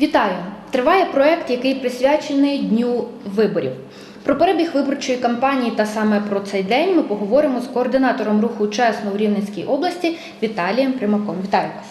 Вітаю! Триває проект, який присвячений Дню виборів. Про перебіг виборчої кампанії та саме про цей день ми поговоримо з координатором руху чесно в Рівненській області Віталієм Примаком. Вітаю вас!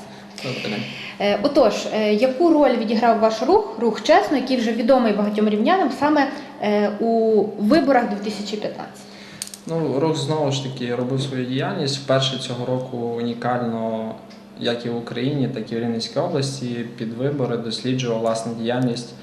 Е, Отож, е, яку роль відіграв ваш рух, рух чесно, який вже відомий багатьом рівнянам саме е, у виборах 2015? Ну, рух знову ж таки робив свою діяльність. Вперше цього року унікально, як і в Україні, так і в Рівненській області, під вибори досліджував власне діяльність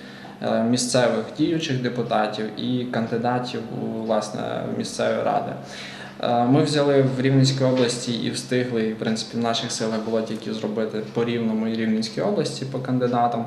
е, місцевих діючих депутатів і кандидатів у власне місцеві ради. Е, Ми взяли в Рівненській області і встигли, і в принципі в наших силах було тільки зробити по рівному і Рівненській області по кандидатам.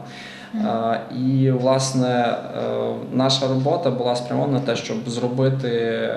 Е, І власне наша робота була спрямована на те, щоб зробити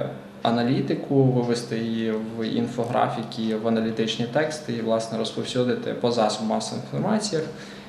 аналітику, вивести її в інфографіки, в аналітичні тексти і власне розповсюдити по засобам масових інформації,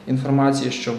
інформації, щоб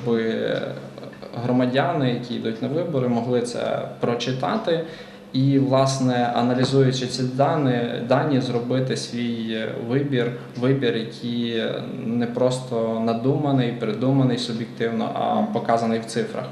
громадяни, які йдуть на вибори, могли це прочитати. І, власне, аналізуючи ці дані, дані, зробити свій вибір, вибір, який не просто надуманий, придуманий суб'єктивно, а показаний в цифрах.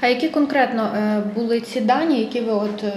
А які конкретно е, були ці дані, які ви от е,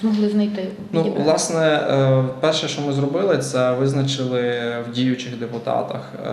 змогли знайти? Ну, власне, е, перше, що ми зробили, це визначили в діючих депутатах е,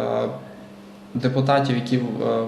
депутатів, які е,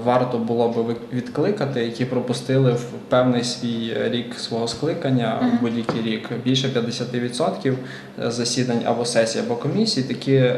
варто було би відкликати, які пропустили в певний свій рік свого скликання в будь-який рік більше 50% засідань або сесій, або комісій. Такі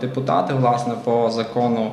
депутати, власне, по закону.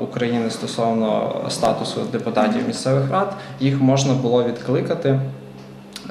України стосовно статусу депутатів місцевих рад їх можна було відкликати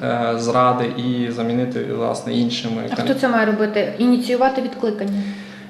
е, з ради і замінити власне іншими А хто це має робити? Ініціювати відкликання?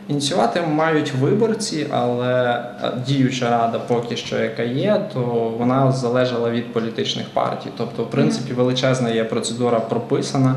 Ініціювати мають виборці, але е, діюча рада, поки що яка є, то вона залежала від політичних партій. Тобто, в принципі, величезна є процедура прописана.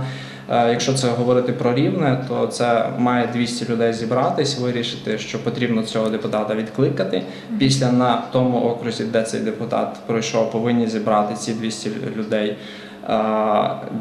Е, Якщо це говорити про рівне, то це має 200 людей зібратись, вирішити, що потрібно цього депутата відкликати. Після на тому окрузі, де цей депутат пройшов, повинні зібрати ці 200 людей.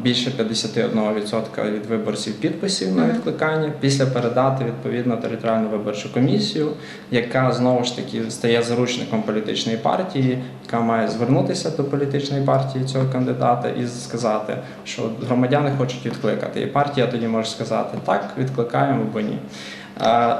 Більше 51% від виборців підписів на відкликання, після передати відповідно територіальну виборчу комісію, яка знову ж таки стає заручником політичної партії, яка має звернутися до політичної партії цього кандидата і сказати, що громадяни хочуть відкликати. І партія тоді може сказати так, відкликаємо або ні.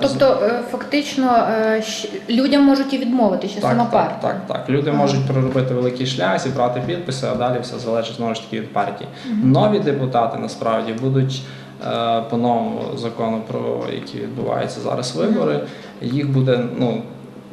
Тобто, е, фактично, е, людям можуть і відмовити так, сама партія. так, так, так. Люди Ага. можуть проробити великий шлях, зібрати підписи, а далі все залежить знову ж таки від партії. Ага. Нові депутати насправді будуть е, по новому закону, про які відбуваються зараз вибори. Їх буде ну.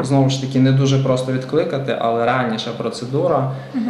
Знову ж таки, не дуже просто відкликати, але реальніша процедура, е,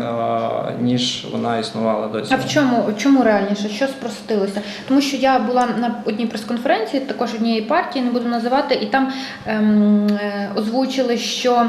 ніж вона існувала до А цього. в чому чому реальніше? Що спростилося? Тому що я була на одній прес-конференції, також однієї партії, не буду називати, і там ем, е, озвучили, що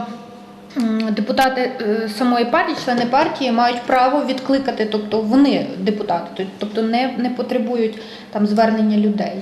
м, депутати е, самої партії, члени партії, мають право відкликати, тобто вони депутати, тобто не, не потребують там звернення людей.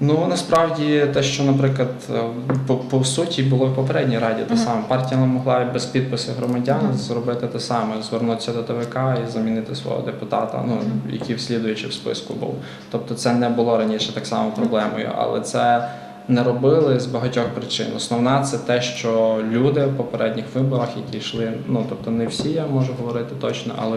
Ну насправді те, що, наприклад, е, по, по суті було в попередній раді те саме. Партія не могла без підпису громадян зробити те саме, звернутися до ТВК і замінити свого депутата, ну Мгм. який вслідуючи в списку був. Тобто це не було раніше так само проблемою, але це не робили з багатьох причин. Основна це те, що люди в попередніх виборах, які йшли, ну тобто не всі, я можу говорити точно, але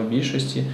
в більшості.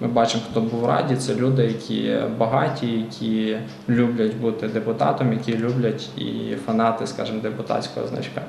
Ми бачимо, хто був в раді, це люди, які багаті, які люблять бути депутатом, які люблять і фанати, скажімо, депутатського значка,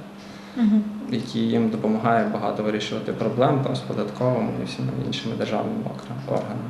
Угу. які їм допомагає багато вирішувати проблем там з податковими і всіма іншими державними органами.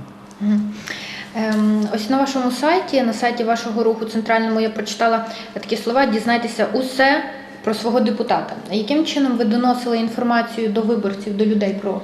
Ем, ось на вашому сайті, на сайті вашого руху центральному, я прочитала такі слова: дізнайтеся усе про свого депутата. Яким чином ви доносили інформацію до виборців, до людей про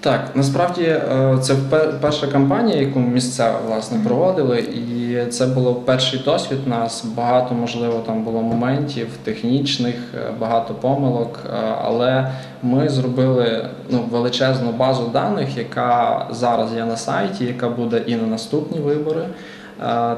Так, насправді е, це пер- перша кампанія, яку місцево власне проводили, і це було перший досвід. У нас багато можливо там було моментів технічних, е, багато помилок. е, Але ми зробили ну величезну базу даних, яка зараз є на сайті, яка буде і на наступні вибори.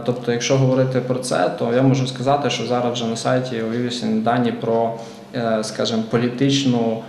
Тобто, якщо говорити про це, то я можу сказати, що зараз вже на сайті вивішені дані про, скажімо, політичну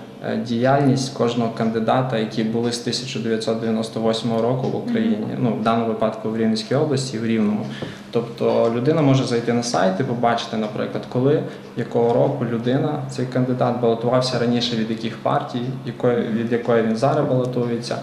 діяльність кожного кандидата, які були з 1998 року в Україні, ну в даному випадку в Рівненській області, в Рівному. Тобто людина може зайти на сайт і побачити, наприклад, коли якого року людина, цей кандидат балотувався раніше від яких партій, якої від якої він зараз балотується.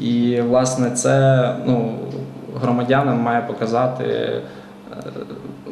І власне це ну, громадянам має показати. е,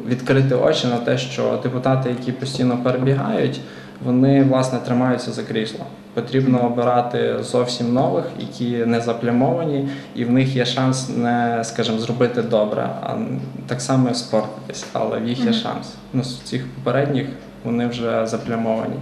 Відкрити очі на те, що депутати, які постійно перебігають, вони власне тримаються за крісло. Потрібно обирати зовсім нових, які не заплямовані, і в них є шанс не, скажімо, зробити добре, а так само спортитись, але в їх є шанс. Ну, з цих попередніх вони вже заплямовані.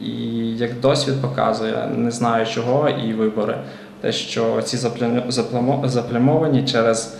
І як досвід показує, не знаю чого, і вибори, те, що ці запля- заплямовані через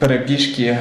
перебіжки е,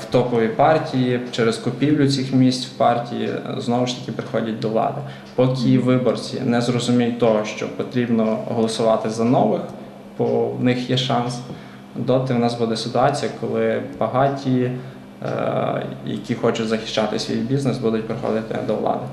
в топові партії, через купівлю цих місць в партії знову ж таки приходять до влади. Поки виборці не зрозуміють того, що потрібно голосувати за нових, бо в них є шанс. Доти в нас буде ситуація, коли багаті, е, які хочуть захищати свій бізнес, будуть приходити до влади.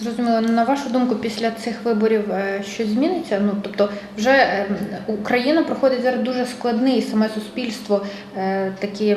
Зрозуміло. Ну, На вашу думку, після цих виборів е, щось зміниться? Ну тобто, вже е, Україна проходить зараз дуже складний саме суспільство е, такі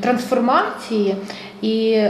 трансформації. І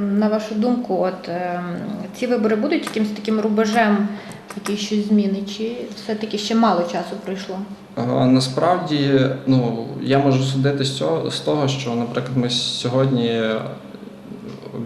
на вашу думку, от ці вибори будуть якимось таким рубежем, який щось змінить, чи все-таки ще мало часу пройшло? Насправді, ну я можу судити з цього з того, що, наприклад, ми сьогодні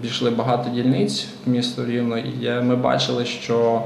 обійшли багато дільниць в місто Рівно, і ми бачили, що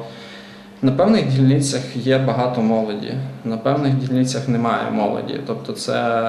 на певних дільницях є багато молоді, на певних дільницях немає молоді. Тобто це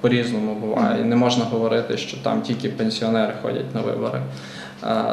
по-різному буває. І не можна говорити, що там тільки пенсіонери ходять на вибори.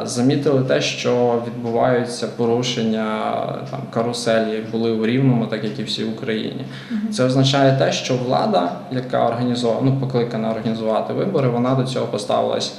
Замітили те, що відбуваються порушення там каруселі, як були в Рівному, так як і всій Україні. Це означає те, що влада, яка організована, ну покликана організувати вибори, вона до цього поставилась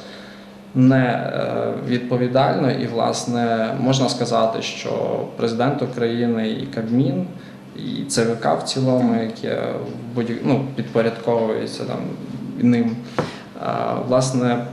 не е, відповідально, і власне можна сказати, що президент України і Кабмін, і ЦВК в цілому, яке ну, підпорядковується там ним, е, власне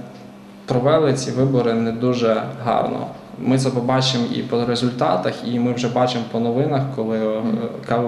провели ці вибори не дуже гарно. Ми це побачимо і по результатах, і ми вже бачимо по новинах, коли е,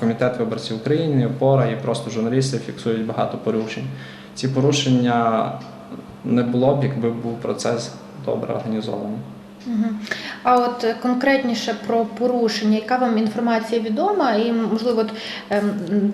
комітет виборців України, опора і просто журналісти фіксують багато порушень. Ці порушення не було б, якби був процес добре організований. А от е, конкретніше про порушення, яка вам інформація відома, і можливо, от, ем,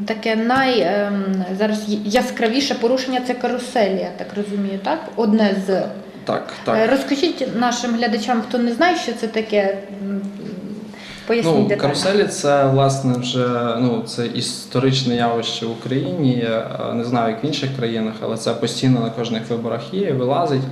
таке най ем, зараз яскравіше порушення це каруселі, я так розумію, так? Одне з Так, Е, так. розкажіть нашим глядачам, хто не знає, що це таке. Поясніть Ну, каруселі це власне вже ну це історичне явище в Україні. е, Не знаю, як в інших країнах, але це постійно на кожних виборах є, вилазить.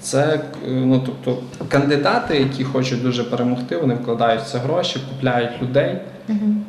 Це е, ну тобто кандидати, які хочуть дуже перемогти, вони вкладають це гроші, купляють людей. Мгм.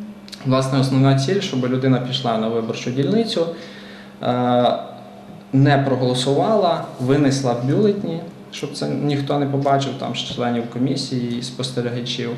Власне, основна ціль, щоб людина пішла на виборчу дільницю, е, не проголосувала, винесла в бюлетні, щоб це ніхто не побачив там членів комісії і спостерігачів.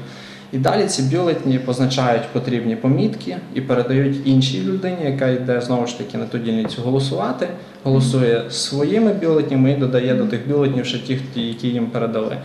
І далі ці бюлетні позначають потрібні помітки і передають іншій людині, яка йде знову ж таки на ту дільницю голосувати, голосує своїми бюлетнями і додає до тих бюлетнів ще ті, які їм передали.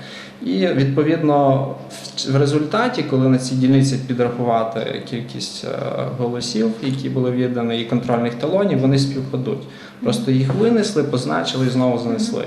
І відповідно в- результаті, коли на цій дільниці підрахувати кількість е, голосів, які були віддані, і контрольних талонів, вони співпадуть. Просто їх винесли, позначили і знову занесли.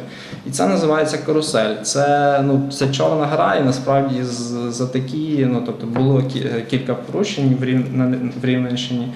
І це називається карусель. Це ну це чорна гра, і насправді за такі, ну тобто було кі- кілька порушень в Рівненщині.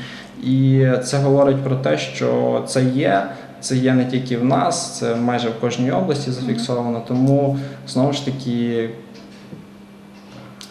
І це говорить про те, що це є. Це є не тільки в нас, це майже в кожній області зафіксовано. Тому знову ж таки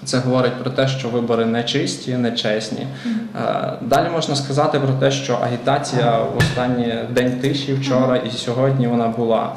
це говорить про те, що вибори не чисті, не чесні. Е, Далі можна сказати про те, що агітація в останній день тиші вчора і сьогодні вона була.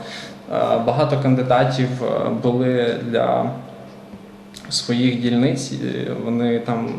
Е, Багато кандидатів е, були для своїх дільниць, вони там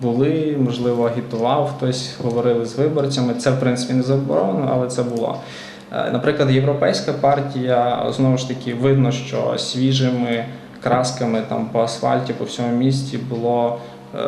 були, можливо, агітував хтось, говорили з виборцями. Це в принципі не заборонено, але це було. Е, Наприклад, європейська партія знову ж таки видно, що свіжими красками там по асфальті по всьому місті було е,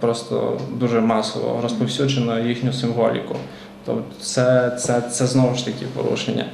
просто дуже масово розповсюджено їхню символіку. Тобто це, це, це знову ж таки порушення.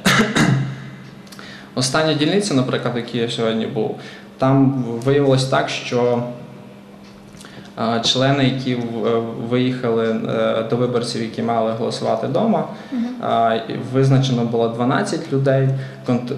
Остання дільниця, наприклад, в я сьогодні був, там виявилось так, що Члени, які е, виїхали е, до виборців, які мали голосувати вдома, е, визначено було 12 людей.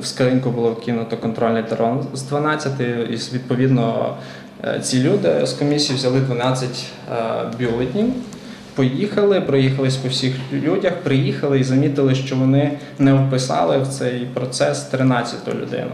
В скриньку було вкинуто контрольний талон з 12, і відповідно е, ці люди з комісії взяли 12 е, бюлетнів. Поїхали, проїхались по всіх людях, приїхали і замітили, що вони не вписали в цей процес 13 людину.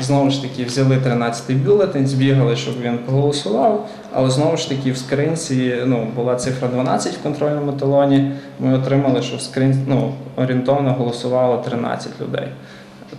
Знову ж таки, взяли 13-й бюлетень, збігали, щоб він проголосував. Але знову ж таки в скринці ну, була цифра 12 в контрольному талоні. Ми отримали, що в скринці ну, орієнтовно голосувало 13 людей.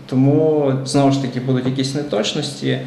Тому знову ж таки будуть якісь неточності.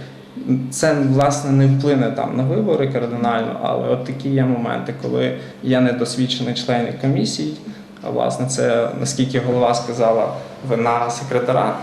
Це власне не вплине там на вибори кардинально, але от такі є моменти, коли є недосвідчений член комісії. А власне, це наскільки голова сказала, вина секретара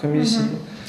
комісії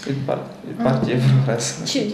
від, пар... партії прогрес. Чи,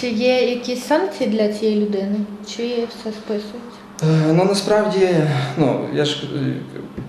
чи є якісь санкції для цієї людини? Чи все списується? Е, Ну насправді, ну я ж е,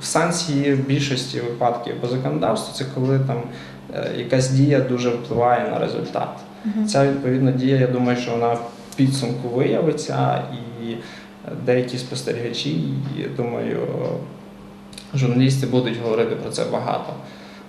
санкції в більшості випадків по законодавству це коли там е, якась дія дуже впливає на результат. Ця відповідна дія, я думаю, що вона в підсумку виявиться, і деякі спостерігачі, думаю, журналісти будуть говорити про це багато.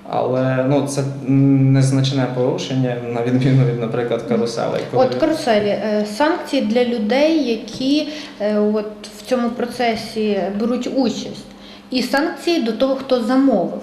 Але ну це незначне порушення, на відміну від, наприклад, карусели. коли- От каруселі, е, санкції для людей, які е, от в цьому процесі беруть участь, і санкції до того, хто замовив.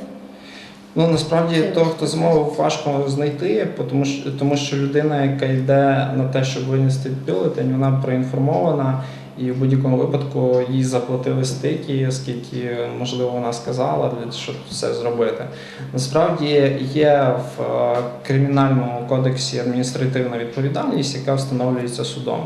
Ну насправді Це того, хто замовив, важко знайти, тому що, тому що людина, яка йде на те, щоб винести бюлетень, вона проінформована, і в будь-якому випадку їй заплатили стики, скільки можливо вона сказала, для щоб це зробити. Насправді є в е, кримінальному кодексі адміністративна відповідальність, яка встановлюється судом.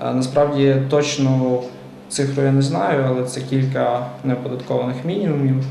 Е, Насправді точну цифру я не знаю, але це кілька неоподаткованих мінімумів.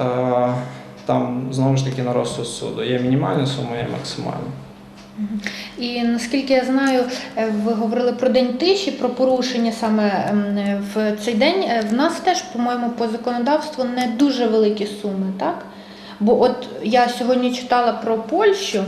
Е, Там знову ж таки на розсуд суду. Є мінімальна сума, є максимальна. І наскільки я знаю, е, ви говорили про день тиші, про порушення саме в цей день. Е, В нас теж, по-моєму, по законодавству не дуже великі суми, так? Бо от я сьогодні читала про Польщу,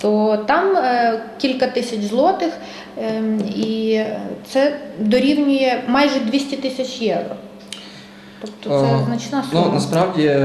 то там е, кілька тисяч злотих, ем, і це дорівнює майже 200 тисяч євро. Тобто це значна сума. Ну насправді,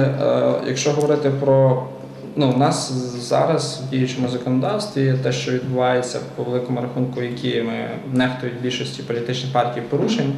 якщо говорити про ну, у нас зараз в діючому законодавстві те, що відбувається по великому рахунку, які ми нехтують більшості політичних партій порушень.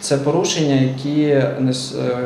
Це порушення, які е,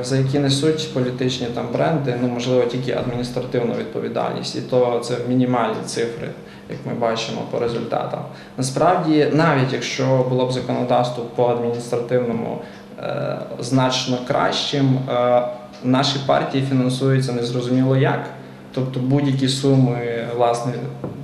за які несуть політичні там бренди, ну можливо тільки адміністративну відповідальність, і то це мінімальні цифри, як ми бачимо по результатам. Насправді, навіть якщо було б законодавство по адміністративному е, значно кращим, е, наші партії фінансуються незрозуміло як. Тобто будь-які суми, власне,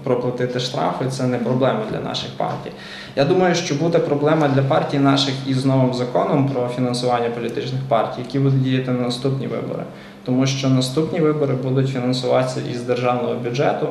проплатити штрафи це не проблема для наших партій. Я думаю, що буде проблема для партій наших із новим законом про фінансування політичних партій, які будуть діяти на наступні вибори. Тому що наступні вибори будуть фінансуватися із державного бюджету.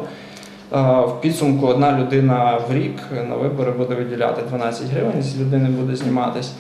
В підсумку одна людина в рік на вибори буде виділяти 12 гривень, з людини буде зніматись.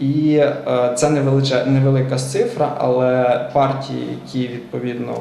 І е, це невеличе, невелика цифра, але партії, які відповідно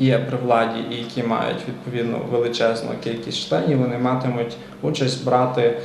є при владі і які мають відповідно величезну кількість членів, вони матимуть участь брати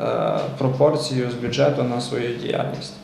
е, пропорцію з бюджету на свою діяльність.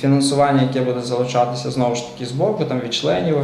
Фінансування, яке буде залучатися знову ж таки з боку, там від членів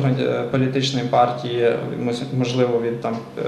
політичної партії, можливо, від там е,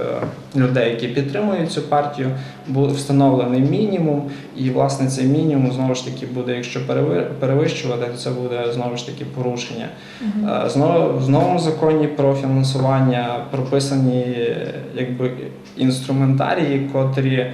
людей, які підтримують цю партію, буде встановлений мінімум, і власне цей мінімум знову ж таки буде, якщо перевищувати, то це буде знову ж таки порушення. Е, Знову в новому законі про фінансування прописані е, якби інструментарії, котрі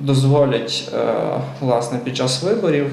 дозволять е, власне під час виборів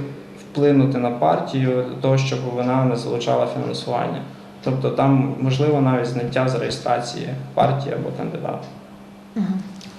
вплинути на партію того, щоб вона не залучала фінансування. Тобто там можливо навіть зняття з реєстрації партії або кандидата.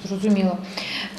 Зрозуміло.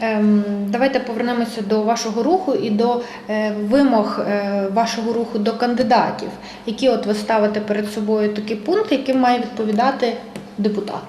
Ем, давайте повернемося до вашого руху і до е, вимог е, вашого руху до кандидатів. Які от ви ставите перед собою такі пункти, яким має відповідати депутат?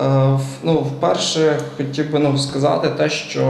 Е, Ну, вперше хотів би ну, сказати те, що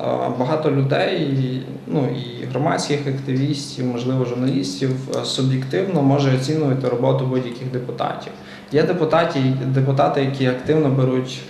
е, багато людей, ну і громадських активістів, можливо, журналістів, е, суб'єктивно може оцінювати роботу будь-яких депутатів. Є депутати, депутати, які активно беруть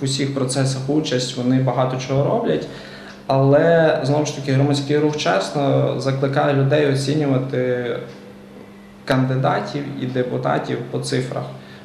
в усіх процесах участь, вони багато чого роблять. Але знову ж таки, громадський рух чесно закликає людей оцінювати кандидатів і депутатів по цифрах.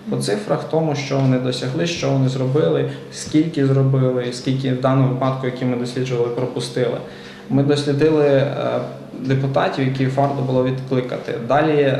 По цифрах тому, що вони досягли, що вони зробили, скільки зробили, скільки в даному випадку, які ми досліджували, пропустили. Ми дослідили е, депутатів, які варто було відкликати. Далі е,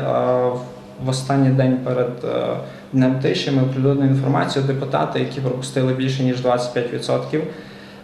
в останній день перед е, днем тиші ми оприлюднили інформацію депутати, які пропустили більше ніж 25%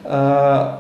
е,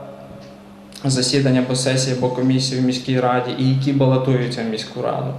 засідання або сесії або комісії в міській раді, і які балотуються в міську раду.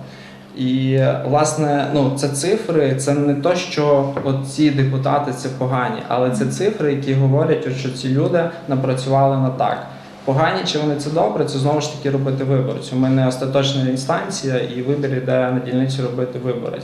І власне, ну це цифри, це не то, що от ці депутати це погані, але це цифри, які говорять, що ці люди напрацювали на так. Погані чи вони це добре, це знову ж таки робити виборцю. Ми не остаточна інстанція, і вибір йде на дільницю робити виборець.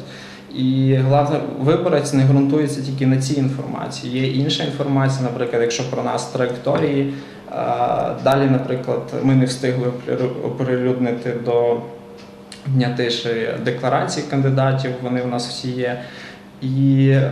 І головне, виборець не ґрунтується тільки на цій інформації. Є інша інформація, наприклад, якщо про нас траєкторії. Далі, наприклад, ми не встигли оприлю- оприлюднити до дня тиші декларації кандидатів, вони в нас всі є. І е,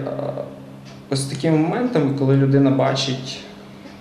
ось такими моментами, коли людина бачить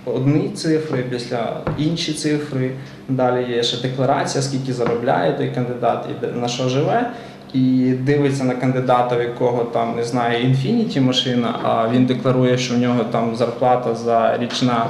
одні цифри, після інші цифри, далі є ще декларація, скільки заробляє той кандидат і на що живе. І дивиться на кандидата, в якого там не знаю, інфініті машина, а він декларує, що в нього там зарплата за річна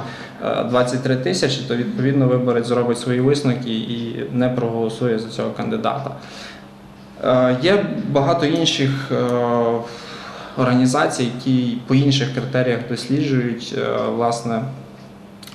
23 тисячі, то відповідно виборець зробить свої висновки і не проголосує за цього кандидата. Е, Є багато інших е, організацій, які по інших критеріях досліджують е, власне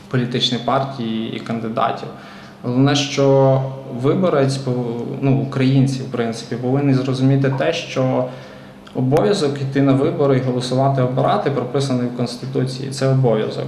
політичні партії і кандидатів. Головне, що виборець, ну, українці, в принципі, повинні зрозуміти те, що обов'язок йти на вибори і голосувати обирати прописаний в Конституції. Це обов'язок.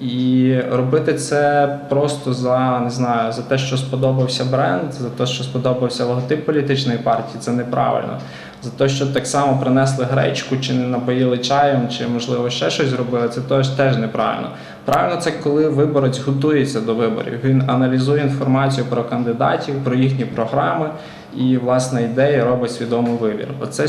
І робити це просто за не знаю, за те, що сподобався бренд, за те, що сподобався логотип політичної партії, це неправильно. За те, що так само принесли гречку, чи не напоїли чаєм, чи можливо ще щось зробили, це теж теж неправильно. Правильно, це коли виборець готується до виборів. Він аналізує інформацію про кандидатів, про їхні програми і, власне, ідеї робить свідомий вибір. Оце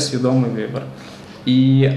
свідомий вибір. І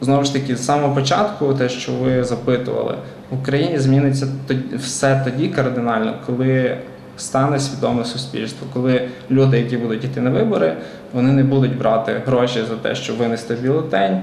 знову ж таки, з самого початку, те, що ви запитували, в Україні зміниться все тоді кардинально, коли стане свідоме суспільство, коли люди, які будуть йти на вибори, вони не будуть брати гроші за те, щоб винести бюлетень,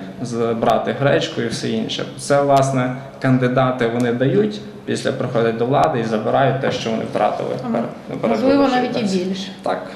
брати гречку і все інше. Це власне кандидати вони дають. Після приходять до влади і забирають те, що вони втратили. Ага. Можливо, навіть і більше. Так.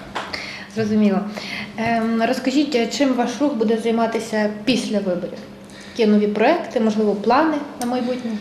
Зрозуміло. Ем, розкажіть, чим ваш рух буде займатися після виборів? Які нові проекти, можливо, плани на майбутнє?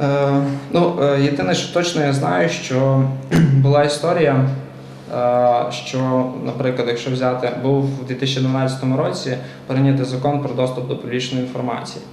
Е, ну, е, єдине, що точно я знаю, що була історія, е, що, наприклад, якщо взяти, був у 2012 році прийнятий закон про доступ до публічної інформації.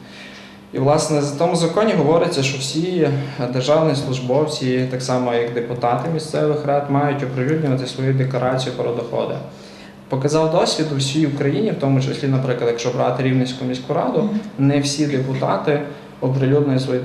І, власне, в тому законі говориться, що всі державні службовці, так само як депутати місцевих рад, мають оприлюднювати свою декларацію про доходи. Показав досвід у всій Україні, в тому числі, наприклад, якщо брати Рівненську міську раду, не всі депутати оприлюднюють свої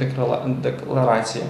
декларації.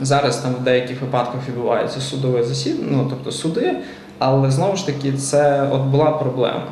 Зараз там в деяких випадках відбувається судове засідання, ну тобто суди, але знову ж таки це от була проблема.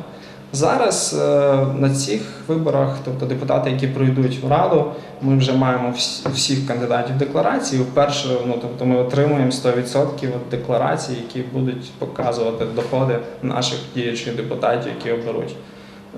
Зараз е, на цих виборах, тобто депутати, які пройдуть в раду, ми вже маємо всіх кандидатів декларації. Вперше, ну тобто ми отримуємо 100% от декларацій, які будуть показувати доходи наших діючих депутатів, які оберуть,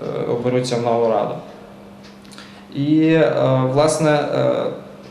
е, оберуться в нову раду. І е, власне е,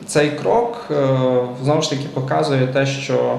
цей крок е, знову ж таки показує те, що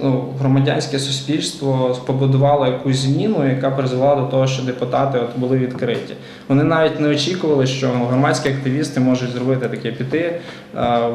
ну, громадянське суспільство побудувало якусь зміну, яка призвела до того, що депутати от були відкриті. Вони навіть не очікували, що громадські активісти можуть зробити таке піти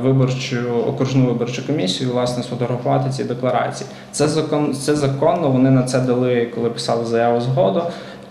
виборчу окружну виборчу комісію, власне, сфотографувати ці декларації. Це закон, це законно. Вони на це дали, коли писали заяву згоду.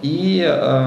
І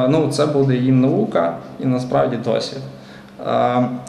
ну, це буде їм наука і насправді досвід.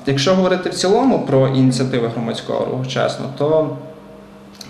Якщо говорити в цілому про ініціативи громадського руху, чесно, то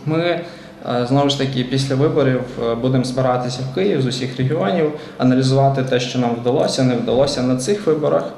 ми е, знову ж таки після виборів е, будемо збиратися в Київ з усіх регіонів, аналізувати те, що нам вдалося, не вдалося на цих виборах,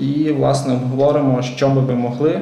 і власне обговоримо, що би ми могли,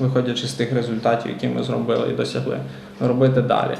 виходячи з тих результатів, які ми зробили і досягли, робити далі.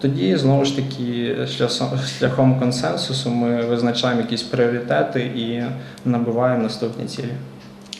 Тоді знову ж таки шляхом консенсусу ми визначаємо якісь пріоритети і набиваємо наступні цілі.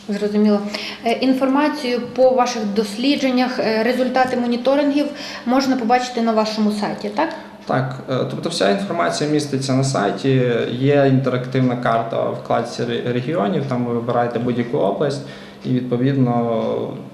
Зрозуміло. Е, Інформацію по ваших дослідженнях, е, результати моніторингів можна побачити на вашому сайті, так? Так, е, тобто вся інформація міститься на сайті, є інтерактивна карта в вкладці регіонів, там ви вибираєте будь-яку область, і відповідно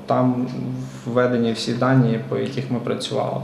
там введені всі дані, по яких ми працювали.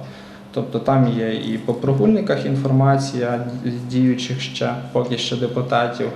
Тобто там є і по прогульниках інформація діючих ще поки що депутатів,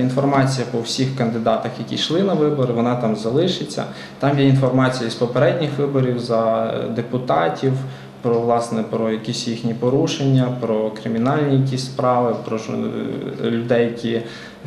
інформація по всіх кандидатах, які йшли на вибори, вона там залишиться. Там є інформація з попередніх виборів за депутатів, про власне про якісь їхні порушення, про кримінальні якісь справи, про е, людей, які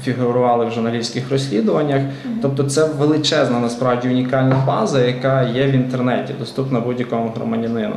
фігурували в журналістських розслідуваннях. Тобто це величезна насправді унікальна база, яка є в інтернеті, доступна будь-якому громадянину.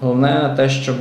Головне те, щоб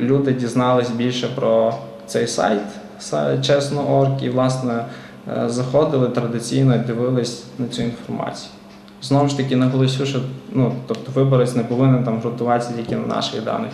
люди дізнались більше про цей сайт са- чесно.орг і власне е, заходили традиційно і дивились на цю інформацію. Знову ж таки, наголосю, що ну, тобто виборець не повинен там ґрунтуватися тільки на наших даних,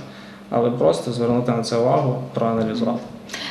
але просто звернути на це увагу, проаналізувати.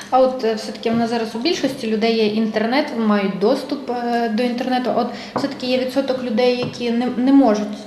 А от е, все-таки в нас зараз у більшості людей є інтернет, мають доступ е, до інтернету. От все-таки є відсоток людей, які не, не можуть,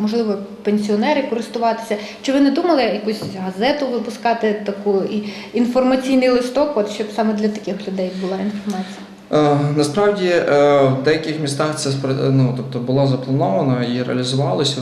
можливо, пенсіонери користуватися. Чи ви не думали якусь газету випускати таку і інформаційний листок, от щоб саме для таких людей була інформація? Е, Насправді е, в деяких містах це спри- ну, тобто було заплановано і реалізувалося.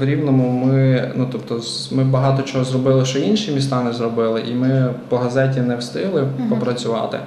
В Рівному ми, ну, тобто, ми багато чого зробили, що інші міста не зробили, і ми по газеті не встигли попрацювати.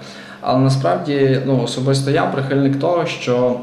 Але насправді ну, особисто я прихильник того, що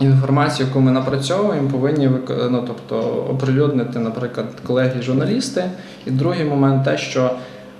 інформацію, яку ми напрацьовуємо, повинні ну, тобто, оприлюднити, наприклад, колеги-журналісти. І другий момент те, що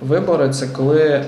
вибори це коли.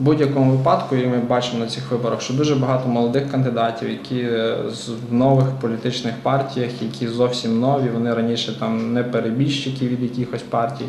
Будь-якому випадку, і ми бачимо на цих виборах, що дуже багато молодих кандидатів, які е, з нових політичних партіях, які зовсім нові, вони раніше там не перебіжчики від якихось партій.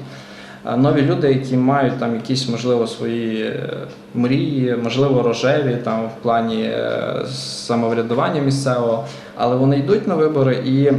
Нові люди, які мають там якісь, можливо, свої е, мрії, можливо, рожеві там в плані е, самоврядування місцевого, але вони йдуть на вибори і,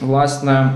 власне,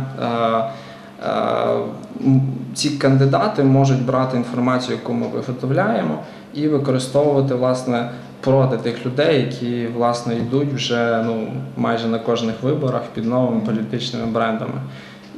ці кандидати можуть брати інформацію, яку ми виготовляємо, і використовувати власне проти тих людей, які власне йдуть вже ну майже на кожних виборах під новими політичними брендами.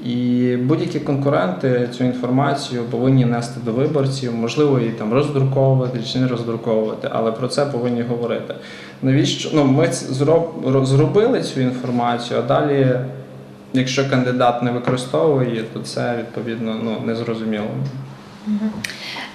І будь-які конкуренти цю інформацію повинні нести до виборців, можливо, її там роздруковувати чи не роздруковувати, але про це повинні говорити. Навіщо ну ми зробили цю інформацію, а далі, якщо кандидат не використовує, то це відповідно ну незрозуміло.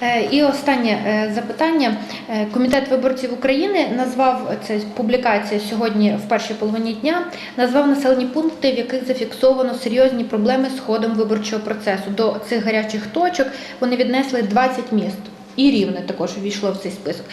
Е, І останнє е, запитання. Е, Комітет виборців України назвав це публікація сьогодні в першій половині дня. Назвав населені пункти, в яких зафіксовано серйозні проблеми з ходом виборчого процесу. До цих гарячих точок вони віднесли 20 міст. І рівне також увійшло в цей список.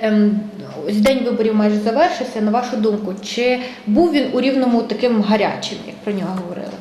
Ем, Ось день виборів майже завершився. На вашу думку, чи був він у рівному таким гарячим, як про нього говорили?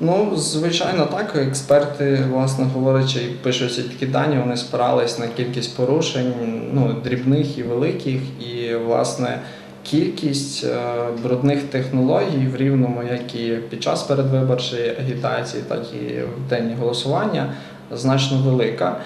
Ну, звичайно, так. Експерти, власне говорячи, і пишуться такі дані, вони спирались на кількість порушень, ну, дрібних і великих, і, власне, кількість е, брудних технологій в рівному, як і під час передвиборчої агітації, так і в день голосування, значно велика.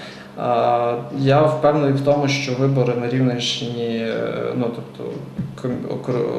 Я впевнений в тому, що вибори на Рівненщині, е, ну тобто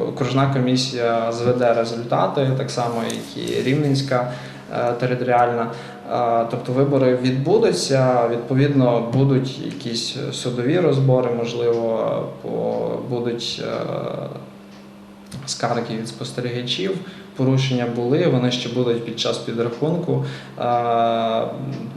окружна комісія зведе результати, так само як і Рівненська е, територіальна. Тобто вибори відбудуться, відповідно, будуть якісь судові розбори, можливо, будуть е, скарги від спостерігачів. Порушення були, вони ще будуть під час підрахунку.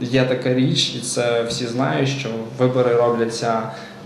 Є така річ, і це всі знають, що вибори робляться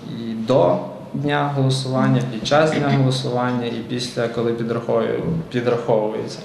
і до дня голосування, під час дня голосування, і після, коли підраховується.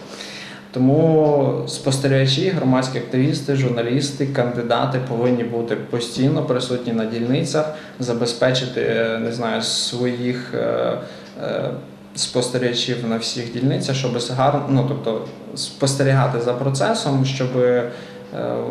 Тому спостерігачі, громадські активісти, журналісти, кандидати повинні бути постійно присутні на дільницях, забезпечити е, не знаю, своїх е, е, спостерігачів на всіх дільницях, щоб гарно, ну тобто спостерігати за процесом, щоб е,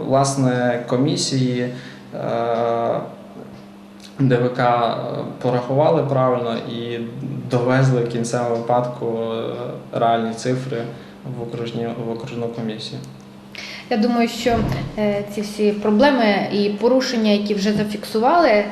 власне комісії. е, ДВК порахували правильно і довезли в кінцевому випадку е, реальні цифри в окружні в окружну комісію. Я думаю, що е, ці всі проблеми і порушення, які вже зафіксували, е,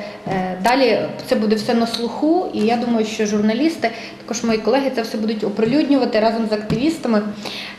далі це буде все на слуху. І я думаю, що журналісти, також мої колеги, це все будуть оприлюднювати разом з активістами.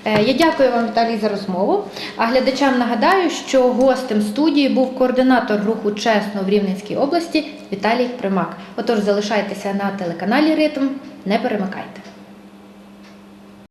Е, Я дякую вам, Віталій, за розмову. А глядачам нагадаю, що гостем студії був координатор руху чесно в Рівненській області Віталій Примак. Отож, залишайтеся на телеканалі Ритм, не перемикайте.